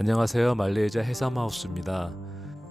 안녕하세요. 말레이시아 해삼하우스입니다.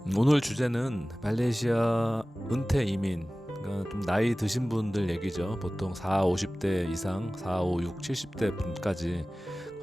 음, 오늘 주제는 말레이시아 은퇴 이민, 그러니까 좀 나이 드신 분들 얘기죠. 보통 4, 50대 이상, 4, 5, 6, 70대 분까지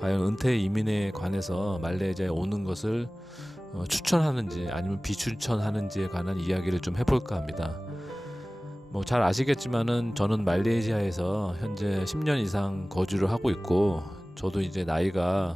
과연 은퇴 이민에 관해서 말레이시아에 오는 것을 어, 추천하는지 아니면 비추천하는지에 관한 이야기를 좀 해볼까 합니다. 뭐 잘 아시겠지만은 저는 말레이시아에서 현재 10년 이상 거주를 하고 있고 저도 이제 나이가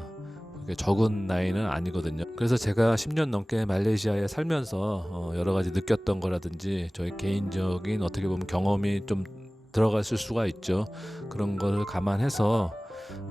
적은 나이는 아니거든요. 그래서 제가 10년 넘게 말레이시아에 살면서 어, 여러 가지 느꼈던 거라든지 저희 개인적인 어떻게 보면 경험이 좀 들어갔을 수가 있죠. 그런 거를 감안해서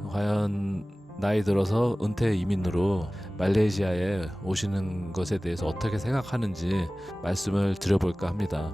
과연 나이 들어서 은퇴 이민으로 말레이시아에 오시는 것에 대해서 어떻게 생각하는지 말씀을 드려볼까 합니다.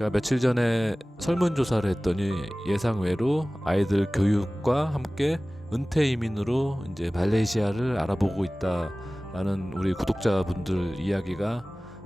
제가 며칠 전에 설문조사를 했더니 예상외로 아이들 교육과 함께 은퇴 이민으로 이제 말레이시아를 알아보고 있다라는 우리 구독자분들 이야기가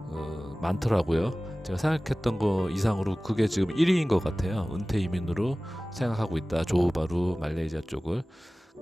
어, 많더라고요. 제가 생각했던 거 이상으로 그게 지금 1위인 것 같아요. 은퇴 이민으로 생각하고 있다. 조호바루 말레이시아 쪽을.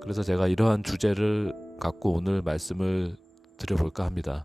그래서 제가 이러한 주제를 갖고 오늘 말씀을 드려볼까 합니다.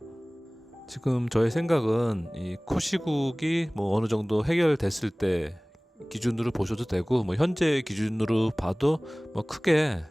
지금 저의 생각은 이 코시국이 뭐 어느 정도 해결됐을 때 기준으로 보셔도 되고 뭐 현재 기준으로 봐도 뭐 크게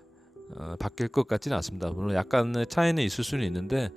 어, 바뀔 것 같지는 않습니다. 물론 약간의 차이는 있을 수는 있는데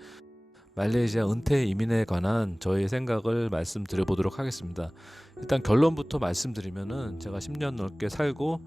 말레이시아 은퇴 이민에 관한 저의 생각을 말씀드려 보도록 하겠습니다. 일단 결론부터 말씀드리면은 제가 10년 넘게 살고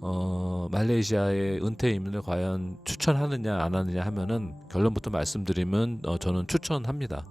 어, 말레이시아의 은퇴 이민을 과연 추천하느냐 안 하느냐 하면은 결론부터 말씀드리면 어, 저는 추천합니다.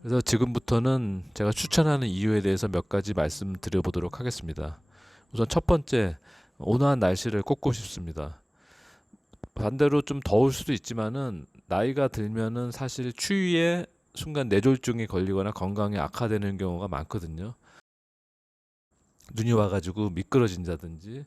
그래서 지금부터는 제가 추천하는 이유에 대해서 몇 가지 말씀드려 보도록 하겠습니다. 우선 첫 번째 온화한 날씨를 꼽고 싶습니다. 반대로 좀 더울 수도 있지만은 나이가 들면은 사실 추위에 순간 뇌졸중이 걸리거나 건강이 악화되는 경우가 많거든요. 눈이 와가지고 미끄러진다든지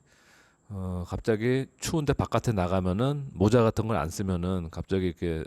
어, 갑자기 추운데 바깥에 나가면은 모자 같은 걸 안 쓰면은 갑자기 이렇게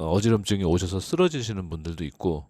어, 어지럼증이 오셔서 쓰러지시는 분들도 있고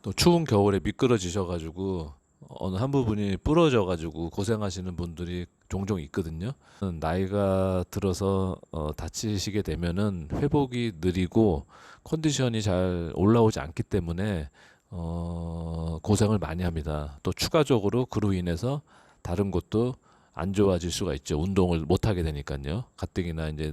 또 추운 겨울에 미끄러지셔 가지고 어느 한 부분이 부러져 가지고 고생하시는 분들이 종종 있거든요. 나이가 들어서 어, 다치시게 되면은 회복이 느리고 컨디션이 잘 올라오지 않기 때문에 어, 고생을 많이 합니다. 또 추가적으로 그로 인해서 다른 것도 안 좋아질 수가 있죠. 운동을 못 하게 되니까요. 가뜩이나 이제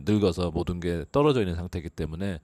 늙어서 모든 게 떨어져 있는 상태이기 때문에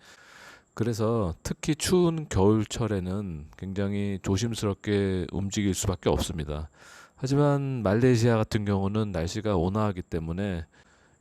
그래서 특히 추운 겨울철에는 굉장히 조심스럽게 움직일 수밖에 없습니다. 하지만 말레이시아 같은 경우는 날씨가 온화하기 때문에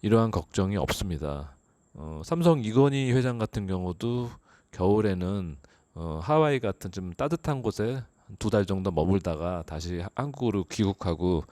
이러한 걱정이 없습니다. 어, 삼성 이건희 회장 같은 경우도 겨울에는 어, 하와이 같은 좀 따뜻한 곳에 두 달 정도 머물다가 다시 한국으로 귀국하고 어,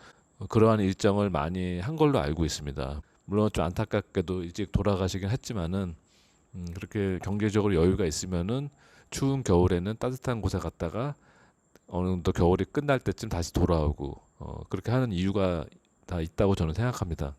그러한 일정을 많이 한 걸로 알고 있습니다. 물론 좀 안타깝게도 일찍 돌아가시긴 했지만은 음, 그렇게 경제적으로 여유가 있으면은 추운 겨울에는 따뜻한 곳에 갔다가 어느 정도 겨울이 끝날 때쯤 다시 돌아오고 어, 그렇게 하는 이유가 다 있다고 저는 생각합니다.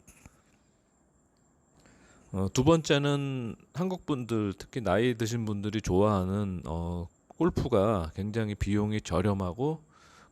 어, 두 번째는 한국 분들 특히 나이 드신 분들이 좋아하는 어, 골프가 굉장히 비용이 저렴하고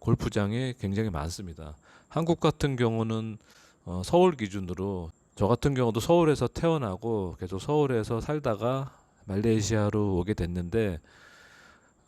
골프장이 굉장히 많습니다. 한국 같은 경우는 어, 서울 기준으로 저 같은 경우도 서울에서 태어나고 계속 서울에서 살다가 말레이시아로 오게 됐는데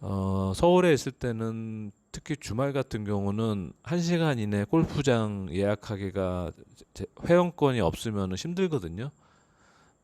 어, 서울에 있을 때는 특히 주말 같은 경우는 한 시간 이내 골프장 예약하기가 제- 회원권이 없으면 힘들거든요.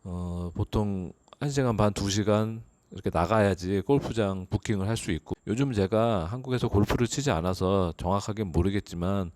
어, 보통 한 시간 반, 두 시간 이렇게 나가야지 골프장 부킹을 할 수 있고 요즘 제가 한국에서 골프를 치지 않아서 정확하게 모르겠지만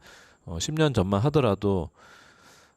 어, 10년 전만 하더라도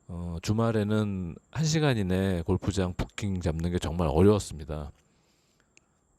어, 주말에는 한 시간 이내 골프장 부킹 잡는 게 정말 어려웠습니다.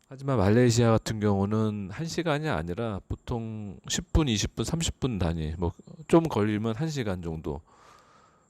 하지만 말레이시아 같은 경우는 한 시간이 아니라 보통 10분, 20분, 30분 단위, 뭐 좀 걸리면 한 시간 정도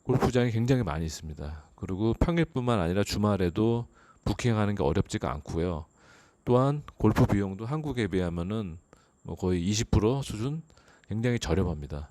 골프장이 굉장히 많이 있습니다. 그리고 평일뿐만 아니라 주말에도 부킹하는 게 어렵지가 않고요. 또한 골프 비용도 한국에 비하면은 뭐 거의 20% 수준 굉장히 저렴합니다.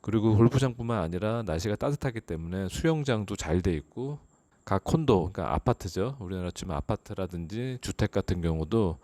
그리고 골프장뿐만 아니라 날씨가 따뜻하기 때문에 수영장도 잘 돼 있고 각 콘도 그러니까 아파트죠. 우리나라 치면 아파트라든지 주택 같은 경우도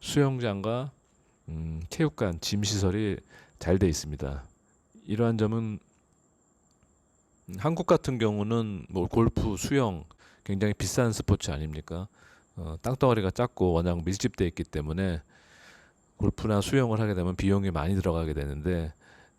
수영장과 음, 체육관, 짐 시설이 잘 돼 있습니다. 이러한 점은 음, 한국 같은 경우는 뭐 골프, 수영 굉장히 비싼 스포츠 아닙니까? 어, 땅덩어리가 작고 워낙 밀집돼 있기 때문에 골프나 수영을 하게 되면 비용이 많이 들어가게 되는데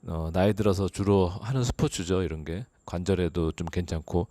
어, 나이 들어서 주로 하는 스포츠죠 이런 게 관절에도 좀 괜찮고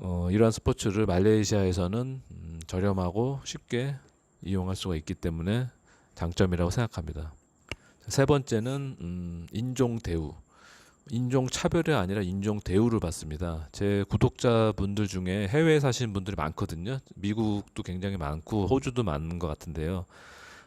어, 이러한 스포츠를 말레이시아에서는 음, 저렴하고 쉽게 이용할 수가 있기 때문에 장점이라고 생각합니다. 세 번째는 음, 인종 대우. 인종 차별이 아니라 인종 대우를 받습니다. 제 구독자분들 중에 해외에 사시는 분들이 많거든요. 미국도 굉장히 많고 호주도 많은 것 같은데요.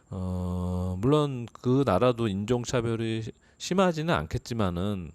어, 물론 그 나라도 인종 차별이 심하지는 않겠지만은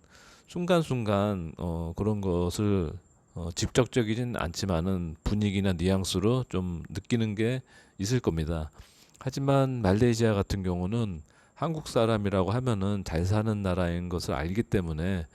순간순간 어, 그런 것을 어, 직접적이진 않지만은 분위기나 뉘앙스로 좀 느끼는 게 있을 겁니다. 하지만 말레이시아 같은 경우는 한국 사람이라고 하면은 잘 사는 나라인 것을 알기 때문에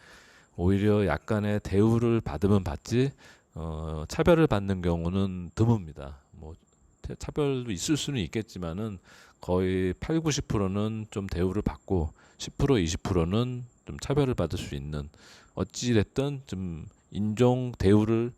오히려 약간의 대우를 받으면 받지 어, 차별을 받는 경우는 드뭅니다. 뭐 태- 차별도 있을 수는 있겠지만은 거의 8, 90%는 좀 대우를 받고 10% 20%는 좀 차별을 받을 수 있는 어찌 됐든 좀 인종 대우를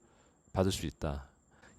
받을 수 있다.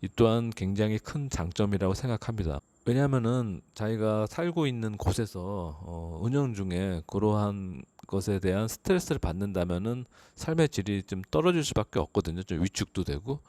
이 또한 굉장히 큰 장점이라고 생각합니다. 왜냐하면은 자기가 살고 있는 곳에서 어, 운영 중에 그러한 것에 대한 스트레스를 받는다면은 삶의 질이 좀 떨어질 수밖에 없거든요. 좀 위축도 되고.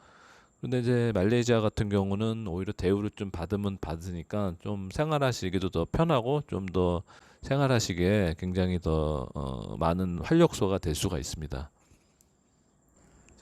근데 이제 말레이시아 같은 경우는 오히려 대우를 좀 받으면 받으니까 좀 생활하시기도 더 편하고 좀 더 생활하시기에 굉장히 더 어, 많은 활력소가 될 수가 있습니다.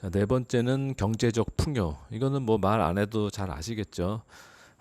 자, 네 번째는 경제적 풍요. 이거는 뭐 말 안 해도 잘 아시겠죠.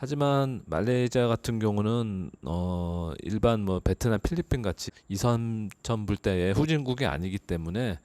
하지만 말레이시아 같은 경우는 어 일반 뭐 베트남, 필리핀 같이 2, 3천 불대의 후진국이 아니기 때문에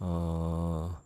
어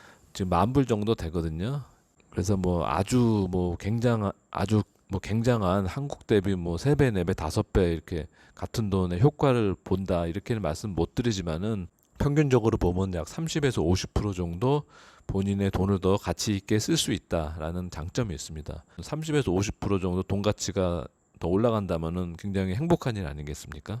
지금 만 불 정도 되거든요. 그래서 뭐 아주 뭐 굉장한 아주 뭐 굉장한 한국 대비 뭐 세 배, 네 배, 다섯 배 이렇게 같은 돈의 효과를 본다 이렇게는 말씀 못 드리지만은 평균적으로 보면 약 30에서 50% 정도 본인의 돈을 더 가치 있게 쓸 수 있다라는 장점이 있습니다. 30에서 50% 정도 돈 가치가 더 올라간다면은 굉장히 행복한 일 아니겠습니까?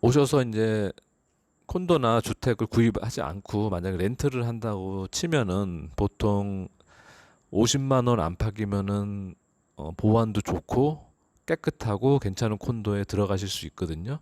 오셔서 이제 콘도나 주택을 구입하지 않고 만약에 렌트를 한다고 치면은 보통 50만 원 안팎이면은 어, 보안도 좋고 깨끗하고 괜찮은 콘도에 들어가실 수 있거든요.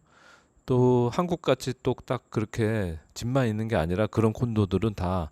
또 한국 같이 또 딱 그렇게 집만 있는 게 아니라 그런 콘도들은 다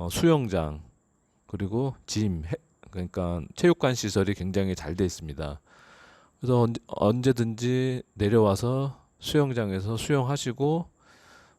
어, 수영장 그리고 짐 해- 그러니까 체육관 시설이 굉장히 잘 돼 있습니다. 그래서 언- 언제든지 내려와서 수영장에서 수영하시고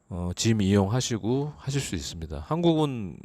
어, 짐 이용하시고 하실 수 있습니다. 한국은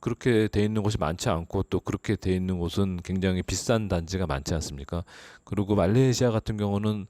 그렇게 돼 있는 곳이 많지 않고 또 그렇게 돼 있는 곳은 굉장히 비싼 단지가 많지 않습니까? 그리고 말레이시아 같은 경우는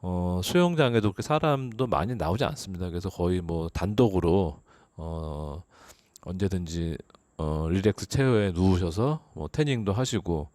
어, 수영장에도 그렇게 사람도 많이 나오지 않습니다. 그래서 거의 뭐 단독으로 어, 언제든지 어, 릴렉스 체어에 누우셔서 뭐 태닝도 하시고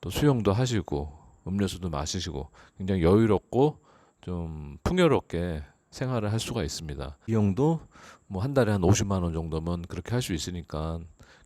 또 수영도 하시고 음료수도 마시시고 굉장히 여유롭고 좀 풍요롭게 생활을 할 수가 있습니다. 비용도 뭐 한 달에 한 50만 원 정도면 그렇게 할 수 있으니까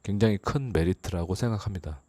굉장히 큰 메리트라고 생각합니다.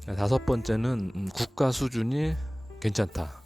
자, 다섯 번째는 음, 국가 수준이 괜찮다.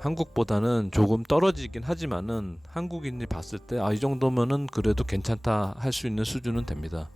한국보다는 조금 떨어지긴 하지만은 한국인이 봤을 때 아 이 정도면은 그래도 괜찮다 할 수 있는 수준은 됩니다.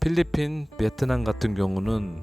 필리핀, 베트남 같은 경우는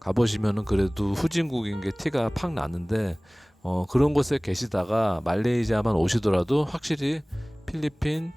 가보시면은 그래도 후진국인 게 티가 팍 나는데 어 그런 곳에 계시다가 말레이시아만 오시더라도 확실히 필리핀,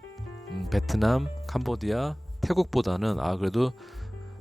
음, 베트남, 캄보디아, 태국보다는 아 그래도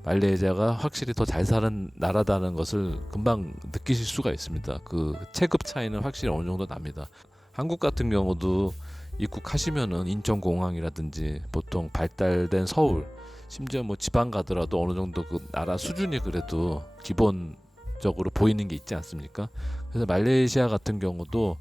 말레이시아가 확실히 더 잘 사는 나라다는 것을 금방 느끼실 수가 있습니다. 그 체급 차이는 확실히 어느 정도 납니다. 한국 같은 경우도 입국하시면은 인천공항이라든지 보통 발달된 서울 심지어 뭐 지방 가더라도 어느 정도 그 나라 수준이 그래도 기본적으로 보이는 게 있지 않습니까? 그래서 말레이시아 같은 경우도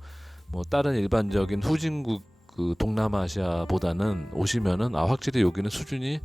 뭐 다른 일반적인 후진국 그 동남아시아보다는 오시면은 아 확실히 여기는 수준이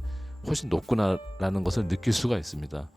훨씬 높구나라는 것을 느낄 수가 있습니다.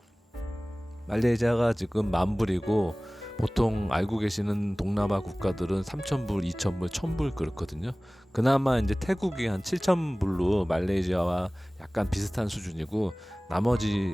말레이시아가 지금 만불이고 보통 알고 계시는 동남아 국가들은 3,000불, 2,000불, 1,000불 그렇거든요. 그나마 이제 태국이 한 7,000불로 말레이시아와 약간 비슷한 수준이고 나머지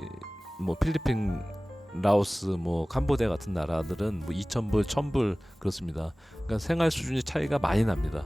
뭐 필리핀, 라오스, 뭐 캄보디아 같은 나라들은 뭐 2,000불, 1,000불 그렇습니다. 그러니까 생활 수준이 차이가 많이 납니다.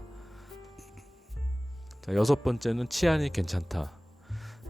자, 여섯 번째는 치안이 괜찮다.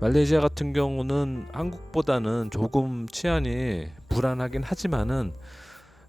말레이시아 같은 경우는 한국보다는 조금 치안이 불안하긴 하지만은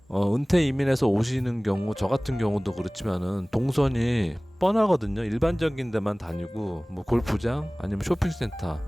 어, 은퇴 이민에서 오시는 경우 저 같은 경우도 그렇지만은 동선이 뻔하거든요. 일반적인 데만 다니고 뭐 골프장 아니면 쇼핑센터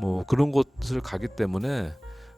뭐 그런 곳을 가기 때문에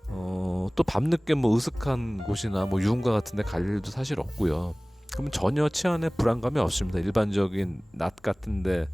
어, 또 밤늦게 뭐 으슥한 곳이나 뭐 유흥가 같은 데 갈 일도 사실 없고요. 그럼 전혀 치안에 불안감이 없습니다. 일반적인 낮 같은 데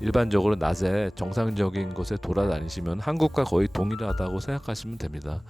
일반적으로 낮에 정상적인 곳에 돌아다니시면 한국과 거의 동일하다고 생각하시면 됩니다.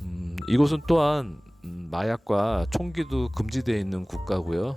음, 이곳은 또한 음, 마약과 총기도 금지되어 있는 국가고요.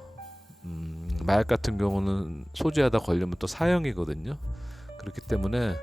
음, 마약 같은 경우는 소지하다 걸리면 또 사형이거든요. 그렇기 때문에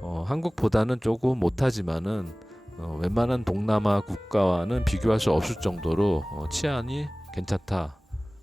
어, 한국보다는 조금 못하지만은 어, 웬만한 동남아 국가와는 비교할 수 없을 정도로 어, 치안이 괜찮다.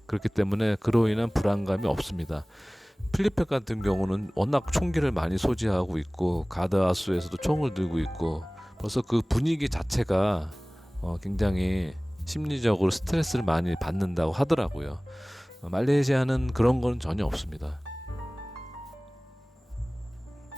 그렇기 때문에 그로 인한 불안감이 없습니다. 필리핀 같은 경우는 워낙 총기를 많이 소지하고 있고 가드하우스에서도 총을 들고 있고 벌써 그 분위기 자체가 어, 굉장히 심리적으로 스트레스를 많이 받는다고 하더라고요. 어, 말레이시아는 그런 건 전혀 없습니다.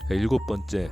그러니까 일곱 번째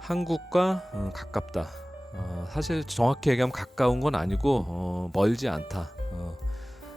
한국과 어, 가깝다. 어, 사실 정확히 얘기하면 가까운 건 아니고 어, 멀지 않다. 어,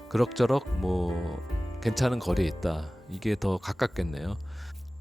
그럭저럭 뭐 괜찮은 거리에 있다. 이게 더 가깝겠네요.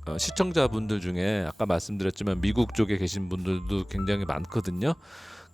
어, 시청자분들 중에 아까 말씀드렸지만 미국 쪽에 계신 분들도 굉장히 많거든요.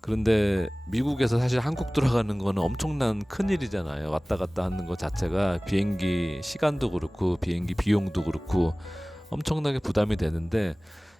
그런데 미국에서 사실 한국 들어가는 거는 엄청난 큰 일이잖아요. 왔다 갔다 하는 것 자체가 비행기 시간도 그렇고 비행기 비용도 그렇고 엄청나게 부담이 되는데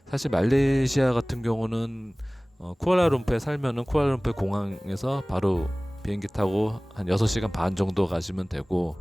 사실 말레이시아 같은 경우는 어, 쿠알라룸푸에 살면은 쿠알라룸푸 공항에서 바로 비행기 타고 한 6시간 반 정도 가시면 되고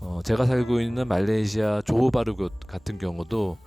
어, 제가 살고 있는 말레이시아 조호바르 같은 경우도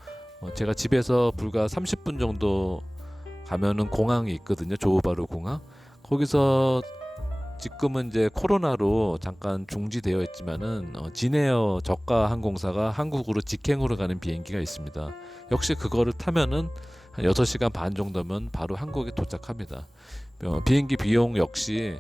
어, 제가 집에서 불과 30분 정도 가면은 공항이 있거든요. 조호바르 공항. 거기서 지금은 이제 코로나로 잠깐 중지되어 있지만은 어, 진에어 저가 항공사가 한국으로 직행으로 가는 비행기가 있습니다. 역시 그거를 타면은 한 6시간 반 정도면 바로 한국에 도착합니다. 어, 비행기 비용 역시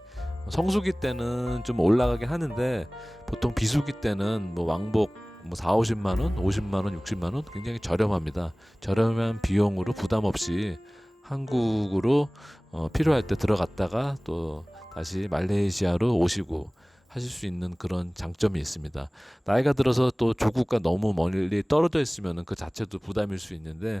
성수기 때는 좀 올라가긴 하는데 보통 비수기 때는 뭐 왕복 뭐 4, 50만 원, 50만 원, 60만 원 굉장히 저렴합니다. 저렴한 비용으로 부담 없이 한국으로 어, 필요할 때 들어갔다가 또 다시 말레이시아로 오시고 하실 수 있는 그런 장점이 있습니다. 나이가 들어서 또 조국과 너무 멀리 떨어져 있으면 그 자체도 부담일 수 있는데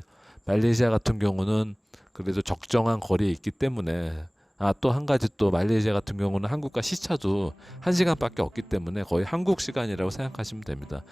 말레이시아 같은 경우는 그래도 적정한 거리에 있기 때문에 아 또 한 가지 또 말레이시아 같은 경우는 한국과 시차도 한 시간밖에 없기 때문에 거의 한국 시간이라고 생각하시면 됩니다.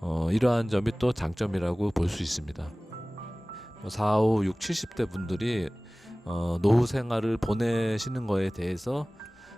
어, 이러한 점이 또 장점이라고 볼 수 있습니다. 뭐 4, 5, 6, 70대 분들이 어, 노후 생활을 보내시는 거에 대해서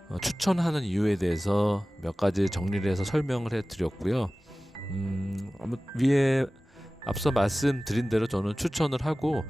어, 추천하는 이유에 대해서 몇 가지 정리를 해서 설명을 해드렸고요. 음, 위에 앞서 말씀드린 대로 저는 추천을 하고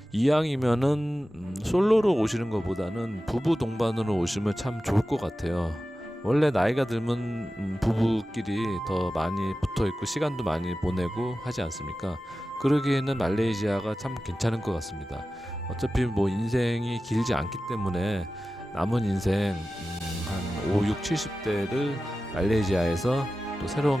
이왕이면은 음, 솔로로 오시는 것보다는 부부 동반으로 오시면 참 좋을 것 같아요. 원래 나이가 들면 음, 부부끼리 더 많이 붙어 있고 시간도 많이 보내고 하지 않습니까? 그러기에는 말레이시아가 참 괜찮은 것 같습니다. 어차피 뭐 인생이 길지 않기 때문에 남은 인생 음, 한 5, 6, 70대를 말레이시아에서 또 새로운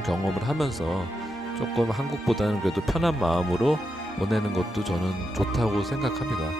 경험을 하면서 조금 한국보다는 그래도 편한 마음으로 보내는 것도 저는 좋다고 생각합니다.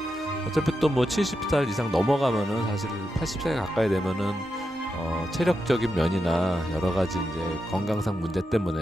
어차피 또 뭐 70살 이상 넘어가면은 사실 80세 가까이 되면은 어, 체력적인 면이나 여러 가지 이제 건강상 문제 때문에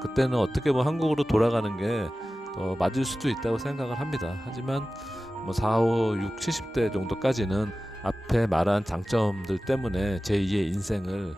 그때는 어떻게 뭐 한국으로 돌아가는 게더 맞을 수도 있다고 생각을 합니다. 하지만 뭐 4, 5, 6, 70대 정도까지는 앞에 말한 장점들 때문에 제2의 인생을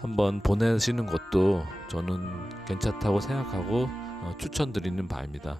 한번 보내시는 것도 저는 괜찮다고 생각하고 어, 추천드리는 바입니다.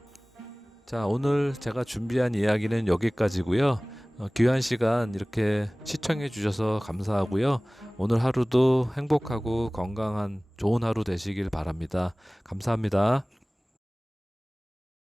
자, 오늘 제가 준비한 이야기는 여기까지고요. 어, 귀한 시간 이렇게 시청해 주셔서 감사하고요. 오늘 하루도 행복하고 건강한 좋은 하루 되시길 바랍니다. 감사합니다.